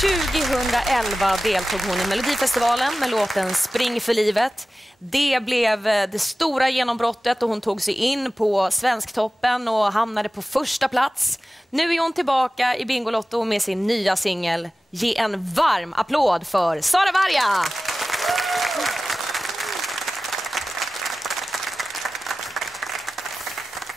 2011 deltog hon i Melodifestivalen med låten Spring för livet. Det blev eh, det stora genombrottet och hon tog sig in på Svensktoppen och hamnade på första plats. Nu är hon tillbaka i Bingolotto med sin nya singel. Ge en varm applåd för Sara Varga!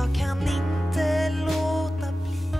Jag kan inte låta bli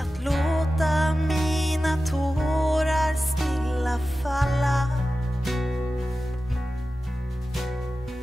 att låta mina tårar stilla falla.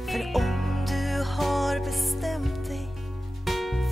För om du har bestämt dig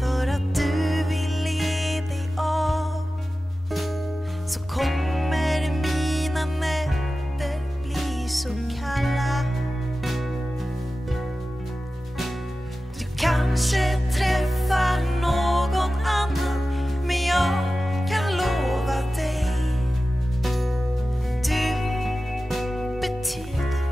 för att du vill ge dig av så kommer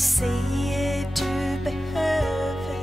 säger du behöver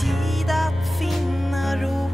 tid att finna ro.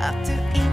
Att du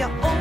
Ja, om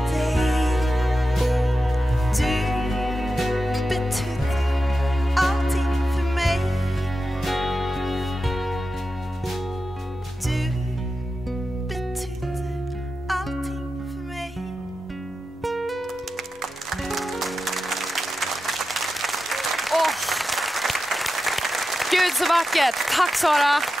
Gud så vackert! Tack Sara!